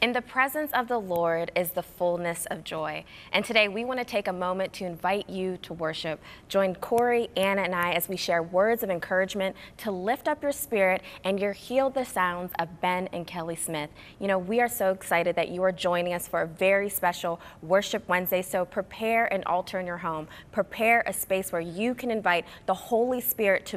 In the presence of the Lord is the fullness of joy. And today we want to take a moment to invite you to worship. Join Corey, Anna, and I as we share words of encouragement to lift up your spirit and your heal the sounds of Ben and Kelly Smith. You know, we are so excited that you are joining us for a very special Worship Wednesday. So prepare an altar in your home. Prepare a space where you can invite the Holy Spirit to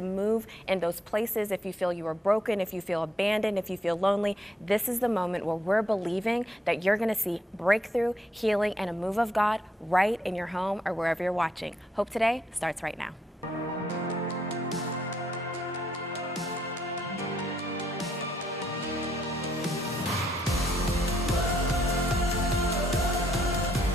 move in those places if you feel you are broken, if you feel abandoned, if you feel lonely. This is the moment where we're believing believing that you're going to see breakthrough, healing, and a move of God right in your home or wherever you're watching. Hope today starts right now.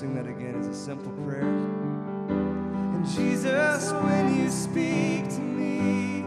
sing that again It's a simple prayer. And Jesus, when you speak to me,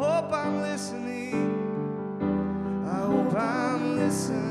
I hope I'm listening. I hope I'm listening.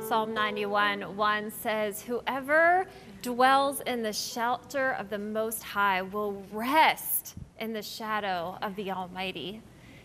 Psalm 91 1 says, Whoever dwells in the shelter of the Most High will rest in the shadow of the Almighty.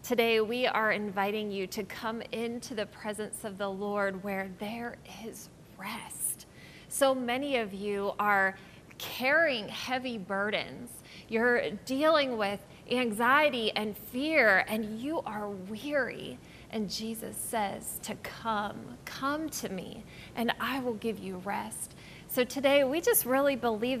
Today, we are inviting you to come into the presence of the Lord where there is rest. So many of you are carrying heavy burdens. You're dealing with anxiety and fear, and you are weary. And Jesus says to come, come to me, and I will give you rest. So today, we just really believe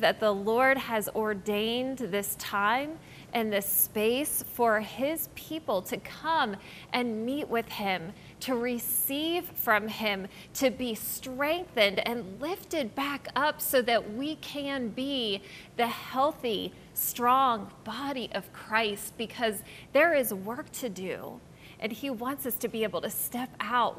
that the Lord has ordained this time and this space for His people to come and meet with Him, to receive from Him, to be strengthened and lifted back up so that we can be the healthy, strong body of Christ because there is work to do. And He wants us to be able to step out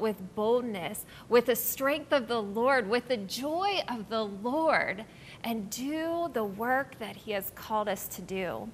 with boldness, with the strength of the Lord, with the joy of the Lord, and do the work that He has called us to do.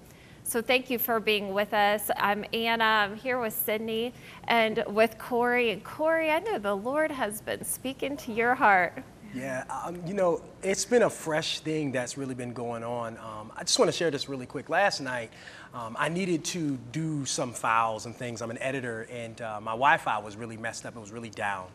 So thank you for being with us. I'm Anna. I'm here with Sydney and with Corey. And Corey, I know the Lord has been speaking to your heart. Yeah, um, you know, it's been a fresh thing that's really been going on. Um, I just want to share this really quick. Last night, um, I needed to do some files and things. I'm an editor, and uh, my Wi-Fi was really messed up. It was really down,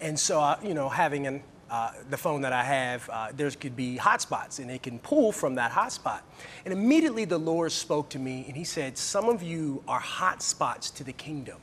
and so uh, you know, having an, uh, the phone that I have, uh, there could be hotspots, and it can pull from that hotspot. And immediately, the Lord spoke to me, and He said, "Some of you are hotspots to the kingdom."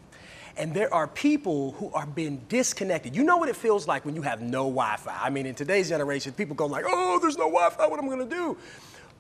And there are people who are being disconnected. You know what it feels like when you have no Wi-Fi. I mean, in today's generation, people go like, "Oh, there's no Wi-Fi. What am I going to do?"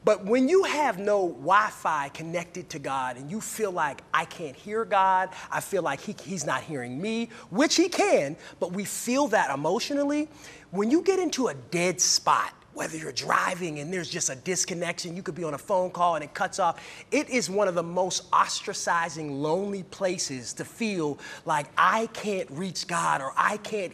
But when you have no Wi Fi connected to God and you feel like I can't hear God, I feel like he, He's not hearing me, which He can, but we feel that emotionally, when you get into a dead spot, whether you're driving and there's just a disconnection, you could be on a phone call and it cuts off. It is one of the most ostracizing, lonely places to feel like I can't reach God or I can't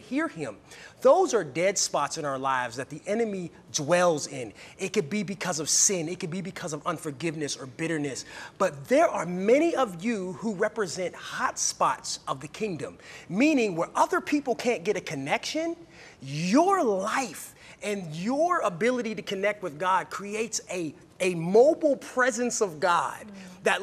hear Him. Those are dead spots in our lives that the enemy dwells in. It could be because of sin, it could be because of unforgiveness or bitterness. But there are many of you who represent hot spots of the kingdom, meaning where other people can't get a connection, your life and your ability to connect with God creates a, a mobile presence of God that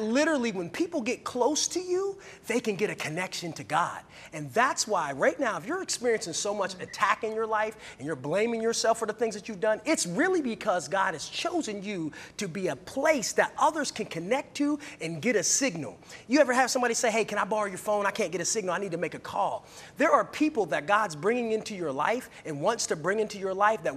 literally, when people get close to you, they can get a connection to God. And that's why, right now, if you're experiencing so much attack in your life and you're blaming yourself for the things that you've done, it's really because God has chosen you to be a place that others can connect to and get a signal. You ever have somebody say, Hey, can I borrow your phone? I can't get a signal. I need to make a call. There are people that God's bringing into your life and wants to bring into your life that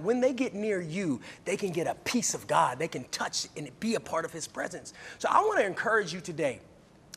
when they get near you, they can get a piece of God. They can touch and be a part of His presence. So I want to encourage you today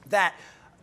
that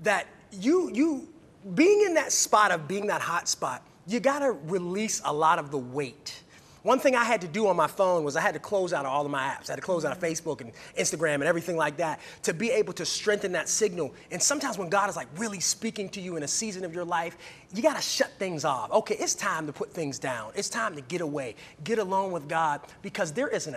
that you you being in that spot of being that hot spot, you got to release a lot of the weight. One thing I had to do on my phone was I had to close out of all of my apps. I had to close out of Facebook and Instagram and everything like that to be able to strengthen that signal. And sometimes when God is like really speaking to you in a season of your life, you got to shut things off. Okay, it's time to put things down. It's time to get away, get alone with God because there is an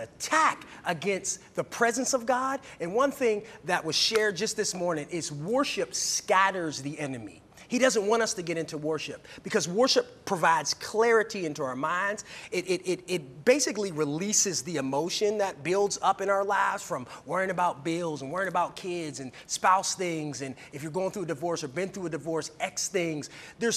attack against the presence of God. And one thing that was shared just this morning is worship scatters the enemy. He doesn't want us to get into worship because worship provides clarity into our minds. It, it, it, it, basically releases the emotion that builds up in our lives from worrying about bills and worrying about kids and spouse things. And if you're going through a divorce or been through a divorce, X things. There's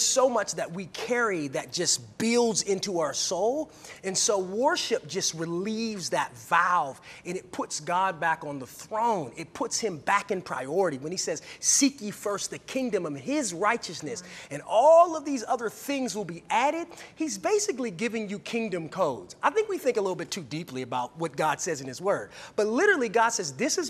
so much that we carry that just builds into our soul. And so worship just relieves that valve and it puts God back on the throne. It puts him back in priority. When he says, Seek ye first the kingdom of his righteousness righteousness, and all of these other things will be added. He's basically giving you kingdom codes. I think we think a little bit too deeply about what God says in His Word. But literally, God says, This is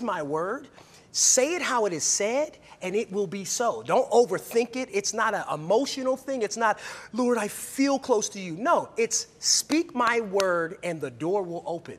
my word. Say it how it is said, and it will be so. Don't overthink it. It's not an emotional thing. It's not, Lord, I feel close to you. No, it's speak my word, and the door will open.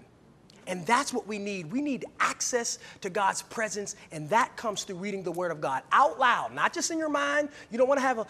And that's what we need. We need access to God's presence, and that comes through reading the Word of God out loud, not just in your mind. You don't want to have a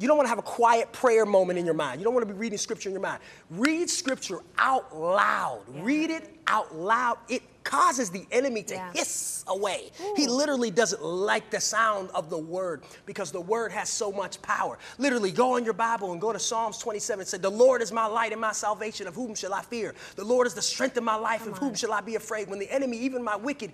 you don't want to have a quiet prayer moment in your mind. You don't want to be reading scripture in your mind. Read scripture out loud. Read it out loud. It causes the enemy to yeah. hiss away. Ooh. He literally doesn't like the sound of the word because the word has so much power. Literally, go on your Bible and go to Psalms 27 and say, The Lord is my light and my salvation. Of whom shall I fear? The Lord is the strength of my life. Come of on. whom shall I be afraid? When the enemy, even my wicked,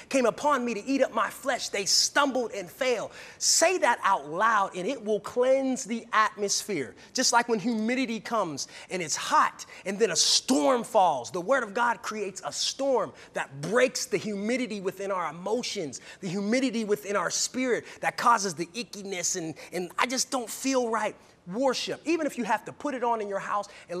came upon me to eat up my flesh, they stumbled and fell. Say that out loud and it will cleanse the atmosphere. Just like when humidity comes and it's hot and then a storm falls, the word of God creates a storm that breaks the humidity within our emotions, the humidity within our spirit that causes the ickiness and, and I just don't feel right. Worship, even if you have to put it on in your house and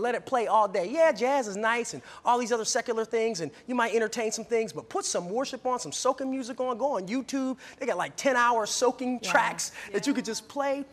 let it play all day. Yeah, jazz is nice and all these other secular things, and you might entertain some things, but put some worship on, some soaking music on. Go on YouTube. They got like 10 hour soaking yeah. tracks yeah. that you could just play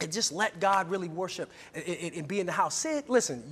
and just let God really worship and, and, be in the house. Sid, listen,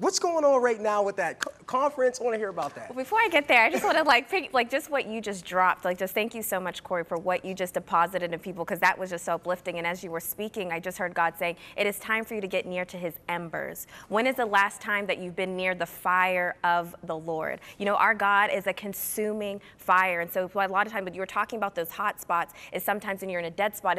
what's going on right now with that conference? I want to hear about that. Well, before I get there, I just want to like pick, like just what you just dropped. Like just thank you so much, Corey, for what you just deposited in people because that was just so uplifting. And as you were speaking, I just heard God saying, "It is time for you to get near to His embers." When is the last time that you've been near the fire of the Lord? You know, our God is a consuming fire, and so a lot of times when you were talking about those hot spots, is sometimes when you're in a dead spot,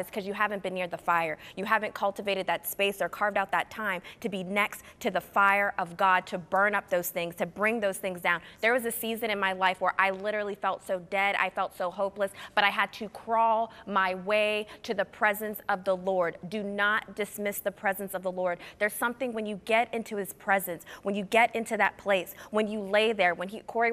it's because you haven't been near the fire. You haven't haven't cultivated that space or carved out that time to be next to the fire of God, to burn up those things, to bring those things down. There was a season in my life where I literally felt so dead, I felt so hopeless, but I had to crawl my way to the presence of the Lord. Do not dismiss the presence of the Lord. There's something when you get into his presence, when you get into that place, when you lay there, when he, Corey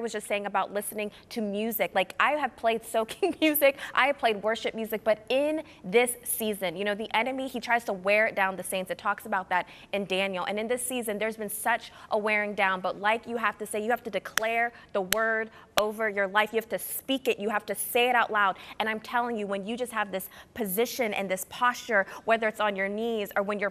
was just saying about listening to music. Like I have played soaking music, I have played worship music, but in this season, you know, the enemy, he tries to wear it down the saints. It talks about that in Daniel. And in this season, there's been such a wearing down, but like you have to say, you have to declare the word over your life. You have to speak it, you have to say it out loud. And I'm telling you, when you just have this position and this posture, whether it's on your knees or when you're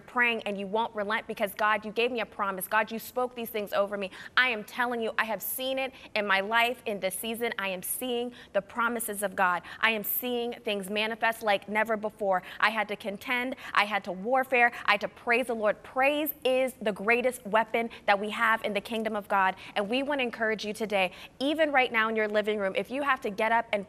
praying and you won't relent because God, you gave me a promise. God, you spoke these things over me. I am telling you, I have seen it in my life in this season. I am seeing the promises of God. I am seeing things manifest like never before. I had to contend, I had to warfare, I had to praise the Lord. Praise is the greatest weapon that we have in the kingdom of God. And we want to encourage you today, even right now in your living room, if you have to get up and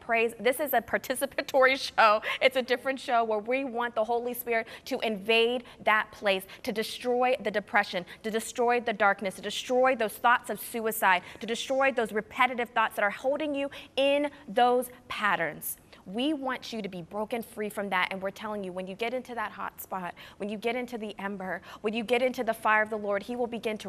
praise, this is a participatory show. It's a different show where we want the Holy Spirit to invade that place, to destroy the depression, to destroy the darkness, to destroy those thoughts of suicide, to destroy those repetitive thoughts that are holding you in those patterns. We want you to be broken free from that. And we're telling you, when you get into that hot spot, when you get into the ember, when you get into the fire of the Lord, He will begin to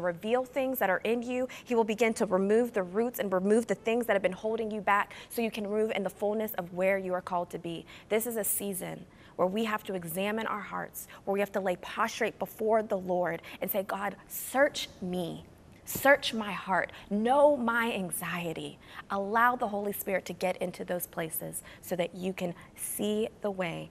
reveal things that are in you. He will begin to remove the roots and remove the things that have been holding you back so you can move in the fullness of where you are called to be. This is a season where we have to examine our hearts, where we have to lay prostrate before the Lord and say, God, search me. Search my heart. Know my anxiety. Allow the Holy Spirit to get into those places so that you can see the way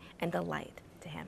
and the light to Him.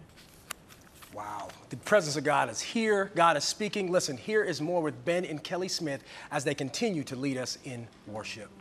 Wow. The presence of God is here. God is speaking. Listen, here is more with Ben and Kelly Smith as they continue to lead us in worship.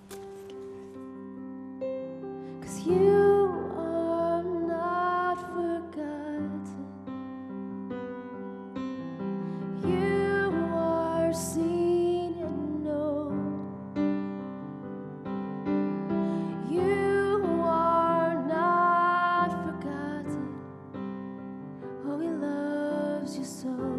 Cause you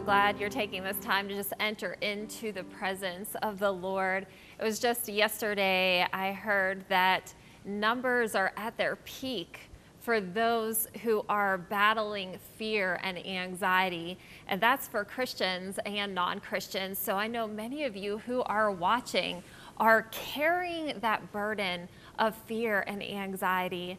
glad you're taking this time to just enter into the presence of the Lord. It was just yesterday I heard that numbers are at their peak for those who are battling fear and anxiety, and that's for Christians and non Christians. So I know many of you who are watching are carrying that burden of fear and anxiety.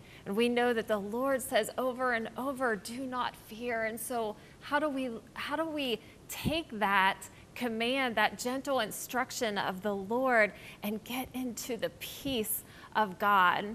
And we know that the Lord says over and over, do not fear. And so how do we how do we take that command, that gentle instruction of the Lord and get into the peace of God?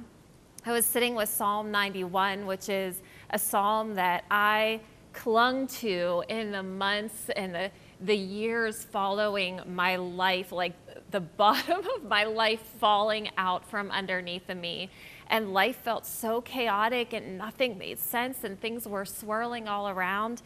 I was sitting with Psalm 91, which is a psalm that I clung to in the months and the, the years following my life, like the bottom of my life falling out from underneath of me. And life felt so chaotic and nothing made sense and things were swirling all around.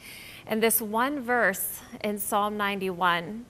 And this one verse in Psalm 91,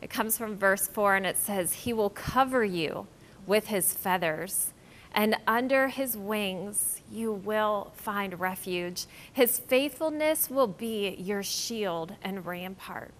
it comes from verse 4 and it says, He will cover you with his feathers, and under his wings you will find refuge. His faithfulness will be your shield and rampart.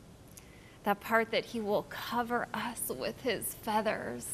That part that he will cover us with his feathers.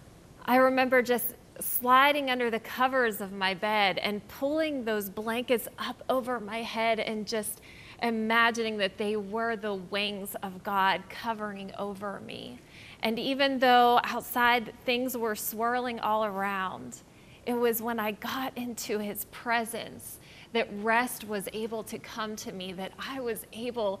I remember just sliding under the covers of my bed and pulling those blankets up over my head and just imagining that they were the wings of God covering over me. And even though outside things were swirling all around, it was when I got into his presence that rest was able to come to me, that I was able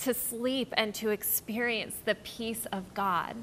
to sleep and to experience the peace of God.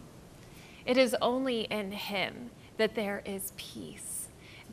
It is only in him that there is peace.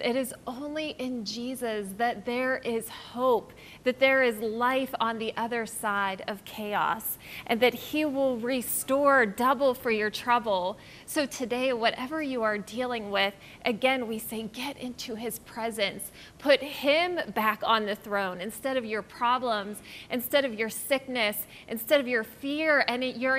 It is only in Jesus that there is hope, that there is life on the other side of chaos, and that He will restore double for your trouble. So today, whatever you are dealing with, again, we say, get into His presence. Put Him back on the throne instead of your problems, instead of your sickness, instead of your fear and your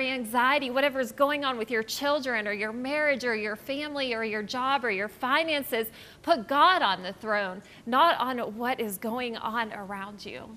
anxiety, whatever is going on with your children or your marriage or your family or your job or your finances. Put God on the throne, not on what is going on around you.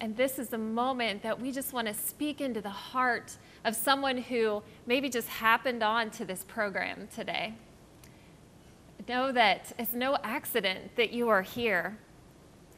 And this is the moment that we just want to speak into the heart of someone who maybe just happened on to this program today. Know that it's no accident that you are here.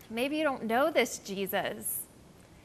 Maybe you don't know this Jesus,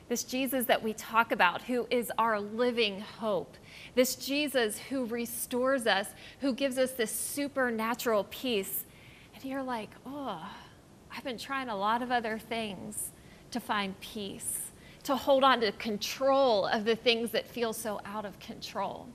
this Jesus that we talk about, who is our living hope, this Jesus who restores us, who gives us this supernatural peace. And you're like, oh, I've been trying a lot of other things to find peace, to hold on to control of the things that feel so out of control.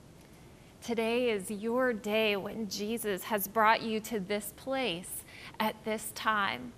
Today is your day when Jesus has brought you to this place at this time.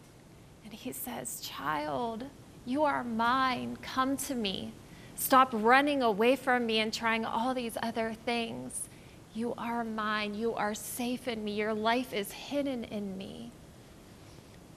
And he says, Child, you are mine. Come to me. Stop running away from me and trying all these other things. You are mine. You are safe in me. Your life is hidden in me.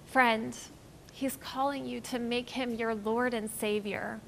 Friend, He's calling you to make Him your Lord and Savior.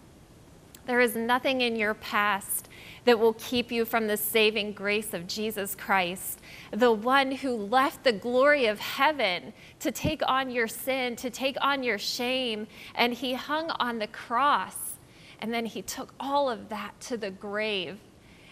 There is nothing in your past that will keep you from the saving grace of Jesus Christ, the one who left the glory of heaven to take on your sin, to take on your shame, and He hung on the cross and then he took all of that to the grave.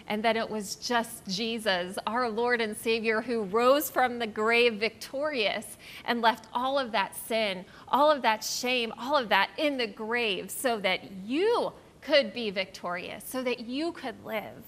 And then it was just Jesus, our Lord and Savior, who rose from the grave victorious and left all of that sin, all of that shame, all of that in the grave so that you could be victorious, so that you could live.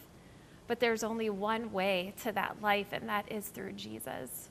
But there's only one way to that life, and that is through Jesus.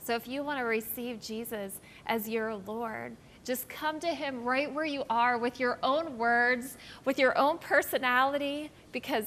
So if you want to receive Jesus as your Lord, just come to Him right where you are with your own words, with your own personality, because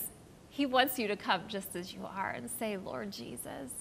He wants you to come just as you are and say, Lord Jesus,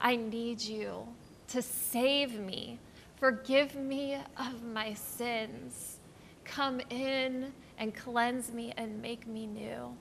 I need you to save me. Forgive me of my sins. Come in and cleanse me and make me new.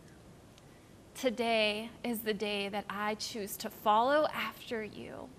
Today is the day that I choose to follow after you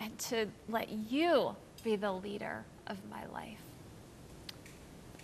and to let you be the leader of my life.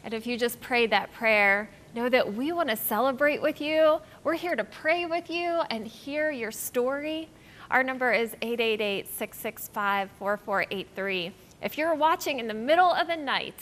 And if you just prayed that prayer, know that we want to celebrate with you. We're here to pray with you and hear your story. Our number is 888 665 4483. If you're watching in the middle of the night,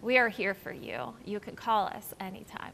we are here for you. You can call us anytime.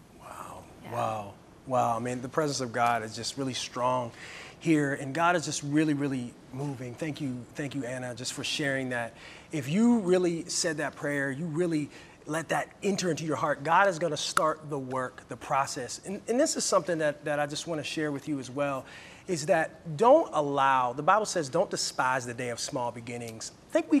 Wow. Yeah. Wow. Wow. I mean, the presence of God is just really strong here, and God is just really, really moving. Thank you, thank you, Anna, just for sharing that. If you really said that prayer, you really let that enter into your heart, God is going to start the work, the process. And, and this is something that, that I just want to share with you as well is that don't allow, the Bible says, don't despise the day of small beginnings. I think we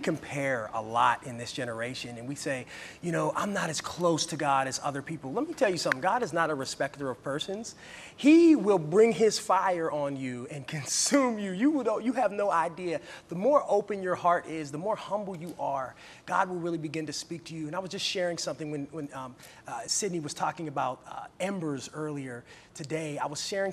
compare a lot in this generation and we say, you know, I'm not as close to God as other people. Let me tell you something God is not a respecter of persons. He will bring his fire on you and consume you. You, would, you have no idea. The more open your heart is, the more humble you are, God will really begin to speak to you. And I was just sharing something when, when um, uh, Sydney was talking about uh, embers earlier today. I was sharing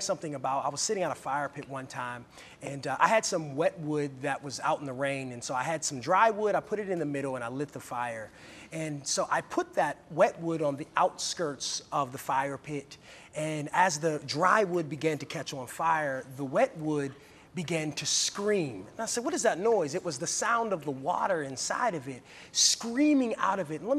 something about, I was sitting on a fire pit one time and uh, I had some wet wood that was out in the rain. And so I had some dry wood, I put it in the middle and I lit the fire. And so I put that wet wood on the outskirts of the fire pit. And as the dry wood began to catch on fire, the wet wood began to scream. And I said, What is that noise? It was the sound of the water inside of it screaming out of it. And let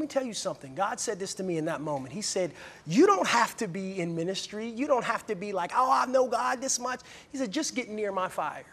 me tell you something. God said this to me in that moment. He said, You don't have to be in ministry. You don't have to be like, Oh, I know God this much. He said, Just get near my fire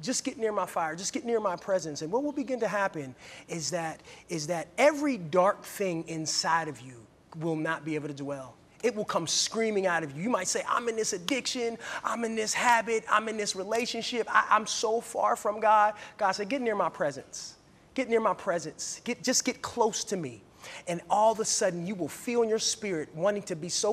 just get near my fire just get near my presence and what will begin to happen is that is that every dark thing inside of you will not be able to dwell it will come screaming out of you. You might say, I'm in this addiction, I'm in this habit, I'm in this relationship, I, am so far from God. God said, Get near my presence. Get near my presence. Get, just get close to me. And all of a sudden, you will feel in your spirit wanting to be so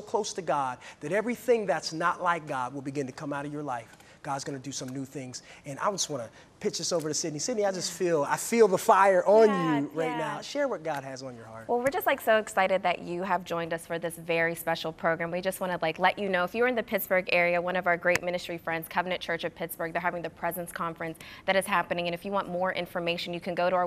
close to God that everything that's not like God will begin to come out of your life. God's going to do some new things. And I just want to pitch this over to Sydney. Sydney, I just feel, I feel the fire on Yeah, you right yeah. now. Share what God has on your heart. Well, we're just like so excited that you have joined us for this very special program. We just want to like let you know if you're in the Pittsburgh area, one of our great ministry friends, Covenant Church of Pittsburgh, they're having the Presence Conference that is happening. And if you want more information, you can go to our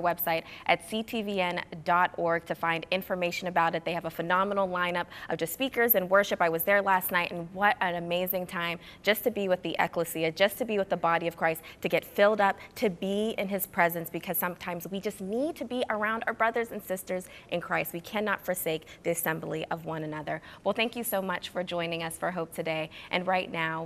website at ctvn.org to find information about it. They have a phenomenal lineup of just speakers and worship. I was there last night, and what an amazing time just to be with the ecclesia, just to be with the body of Christ, to get filled up, to be in his presence, because sometimes we just need to be around our brothers and sisters in Christ. We cannot forsake the assembly of one another. Well, thank you so much for joining us for Hope today. And right now,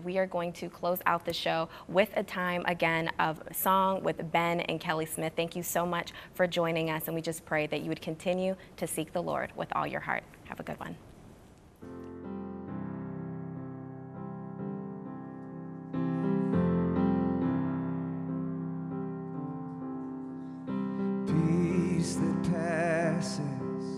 we are going to close out the show with a time again of song with Ben and Kelly Smith. Thank you so much for joining us, and we just pray that you would continue to seek the Lord with all your heart. Have a good one.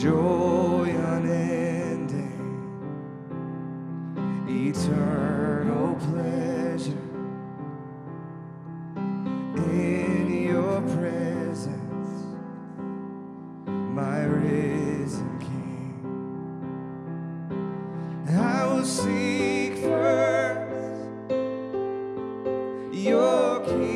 Joy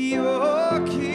your kingdom.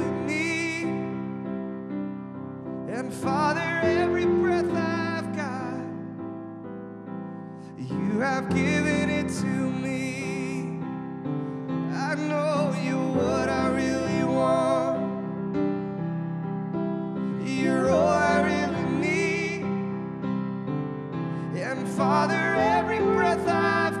Father, every breath I've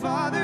Father,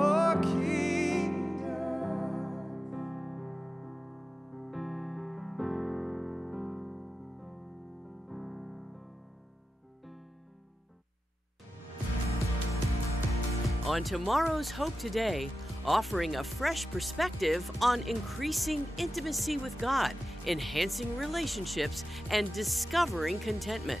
On tomorrow's Hope Today, offering a fresh perspective on increasing intimacy with God, enhancing relationships, and discovering contentment.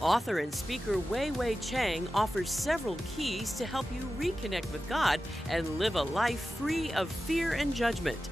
Author and speaker Wei Wei Chang offers several keys to help you reconnect with God and live a life free of fear and judgment.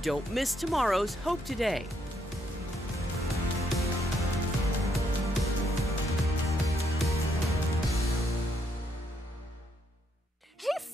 Don't miss tomorrow's Hope Today.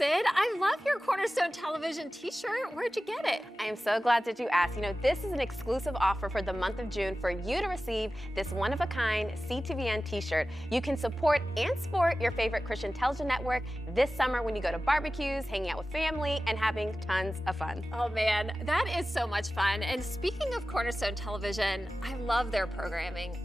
Sid, I love your Cornerstone Television t shirt. Where'd you get it? I am so glad that you asked. You know, this is an exclusive offer for the month of June for you to receive this one of a kind CTVN t shirt. You can support and sport your favorite Christian television network this summer when you go to barbecues, hanging out with family, and having tons of fun. Oh man, that is so much fun. And speaking of Cornerstone Television, I love their programming,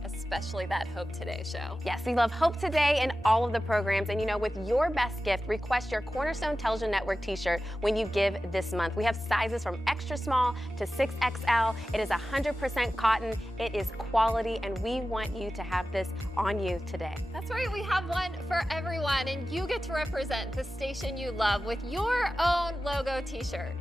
especially that Hope Today show. Yes, we love Hope Today and all of the programs. And you know, with your best gift, request your Cornerstone Television Network t shirt when you give this month. We have sizes from extra small to 6XL. It is 100% cotton, it is quality, and we want you to have this on you today. That's right, we have one for everyone, and you get to represent the station you love with your own logo t shirt.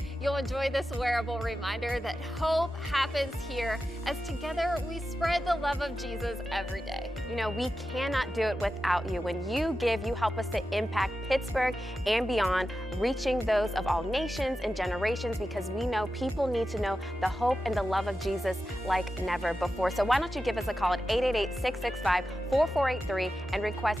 You'll enjoy this wearable reminder that hope happens here as together we spread the love of Jesus every day. You know, we cannot do it without you. When you give, you help us to impact Pittsburgh and beyond, reaching those of all nations and generations because we know people need to know the hope and the love of Jesus like never before. So why don't you give us a call at 888-665-4483 and request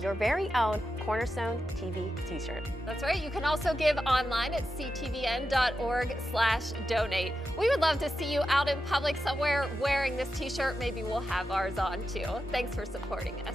your very own Cornerstone TV t-shirt. That's right. You can also give online at ctvn.org slash donate. We would love to see you out in public somewhere wearing this t-shirt. Maybe we'll have ours on too. Thanks for supporting us.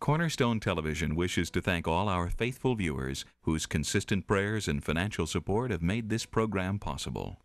Cornerstone Television wishes to thank all our faithful viewers whose consistent prayers and financial support have made this program possible.